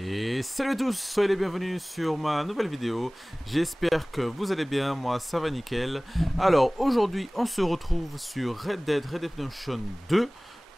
Et salut à tous, soyez les bienvenus sur ma nouvelle vidéo. J'espère que vous allez bien, moi ça va nickel. Alors aujourd'hui on se retrouve sur Red Dead Redemption 2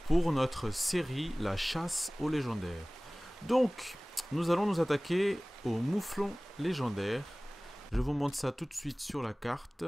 pour notre série La chasse aux légendaires. Donc nous allons nous attaquer au mouflon légendaire. Je vous montre ça tout de suite sur la carte.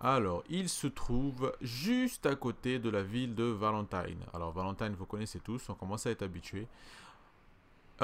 Alors, il se trouve juste à côté de la ville de Valentine. Alors, Valentine, vous connaissez tous, on commence à être habitué.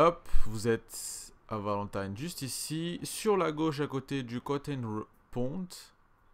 Hop, vous êtes à Valentine, juste ici, sur la gauche à côté du Cotton Pond.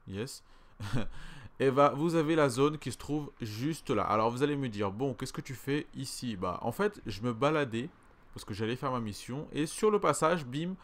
Yes. Et bah, vous avez la zone qui se trouve juste là. Alors, vous allez me dire, bon, qu'est-ce que tu fais ici? Bah, en fait, je me baladais parce que j'allais faire ma mission. Et sur le passage, bim,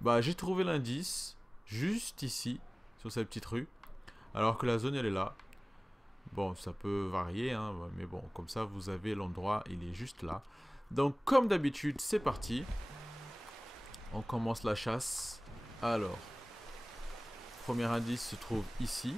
bah, j'ai trouvé l'indice juste ici, sur cette petite rue. Alors que la zone, elle est là. Bon, ça peut varier, hein, mais bon, comme ça, vous avez l'endroit, il est juste là. Donc, comme d'habitude, c'est parti. On commence la chasse. Alors, premier indice se trouve ici.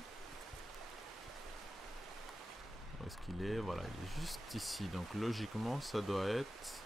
Où est-ce qu'il est? Voilà, il est juste ici. Donc, logiquement, ça doit être...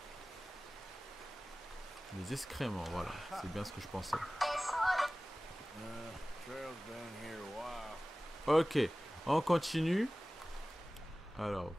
Les excréments, voilà. C'est bien ce que je pensais. Ok, on continue. Alors,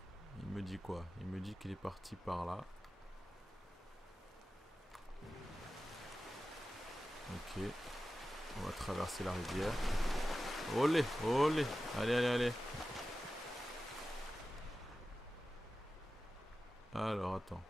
il me dit quoi? Il me dit qu'il est parti par là. On va traverser la rivière. Olé, olé. Allez, allez, allez. Alors, attends.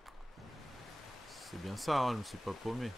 C'est bien ça, hein, je me suis pas paumé.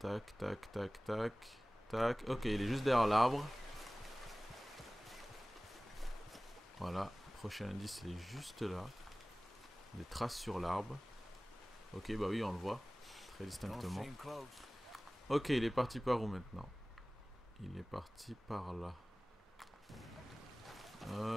Tac, tac, tac, tac. Tac. Ok, il est juste derrière l'arbre. Voilà. Prochain indice, il est juste là. Des traces sur l'arbre. Ok, bah oui, on le voit. Très distinctement. Ok, il est parti par où maintenant? Il est parti par là.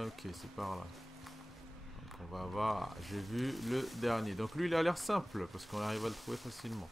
Ok, c'est par là. Donc on va voir. J'ai vu le dernier. Donc lui, il a l'air simple parce qu'on arrive à le trouver facilement.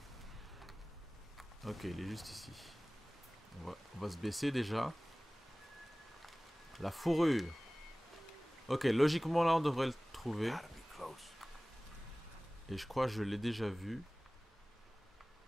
Ok, il est juste ici. On va, on va se baisser déjà. La fourrure. Ok, logiquement là, on devrait le trouver. Et je crois que je l'ai déjà vu.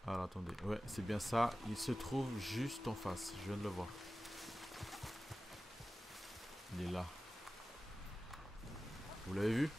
Alors attendez, ouais, c'est bien ça. Il se trouve juste en face. Je viens de le voir. Il est là. Vous l'avez vu?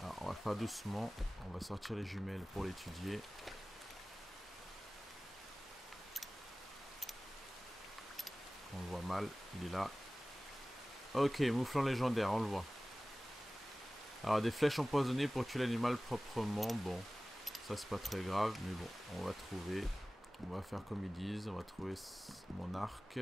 Alors, on va faire doucement. On va sortir les jumelles pour l'étudier. On le voit mal. Il est là. Ok, mouflon légendaire, on le voit. Alors, des flèches empoisonnées pour tuer l'animal proprement. Bon, ça c'est pas très grave, mais bon, on va trouver. On va faire comme ils disent. On va trouver mon arc.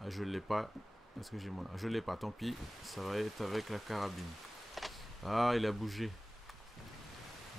Ah, je l'ai pas. Est-ce que j'ai mon arc? Je l'ai pas, tant pis. Ça va être avec la carabine. Ah, il a bougé.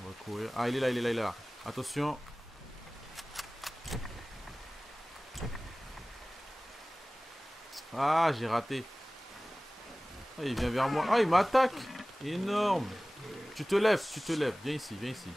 On va courir. Ah, il est là, il est là, il est là. Attention. Ah, j'ai raté. Ah, il vient vers moi. Ah, il m'attaque. Énorme. Tu te lèves, tu te lèves. Viens ici, viens ici.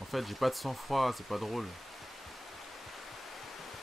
En fait, j'ai pas de sang-froid, c'est pas drôle.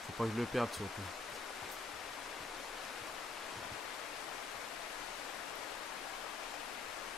Faut pas que je le perde surtout.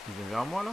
Il vient vers moi là?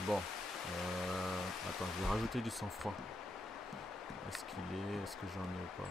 Bon. Euh, attends, je vais rajouter du sang-froid. Est-ce qu'il est... Est-ce que j'en ai ou pas?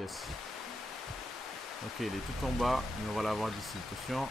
Yes. Ok, il est tout en bas, mais on va l'avoir d'ici. Attention.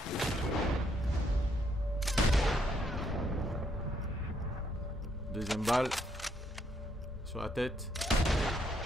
Deuxième balle. Sur la tête.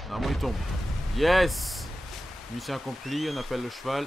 Normalement, il tombe. Yes Mission accomplie, on appelle le cheval.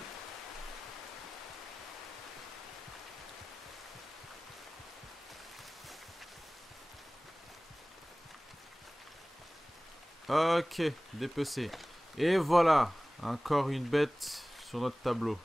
Ok, dépecé. Et voilà, encore une bête sur notre tableau.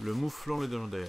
Le mouflon légendaire.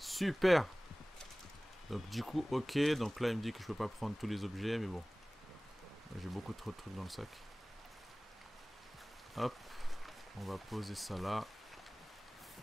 Super Donc du coup, ok. Donc là, il me dit que je peux pas prendre tous les objets, mais bon. J'ai beaucoup trop de trucs dans le sac. Hop. On va poser ça là.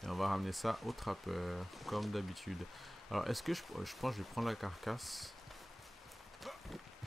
Et on va ramener ça au trappeur, comme d'habitude. Alors, est-ce que je, je pense que je vais prendre la carcasse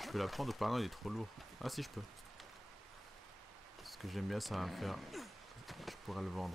Je peux la prendre ou pas? Non, il est trop lourd. Ah si, je peux. Ce que j'aime bien, ça va faire... Je pourrais le vendre.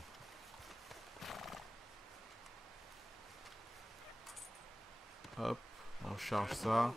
Hop, on charge ça.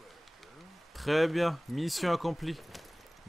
Très bien, mission accomplie.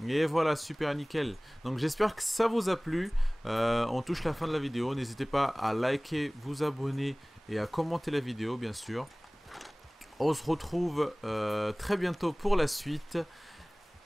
Et voilà, super nickel. Donc j'espère que ça vous a plu. Euh, on touche la fin de la vidéo. N'hésitez pas à liker, vous abonner et à commenter la vidéo, bien sûr. On se retrouve euh, très bientôt pour la suite.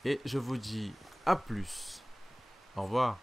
Et je vous dis à plus. Au revoir.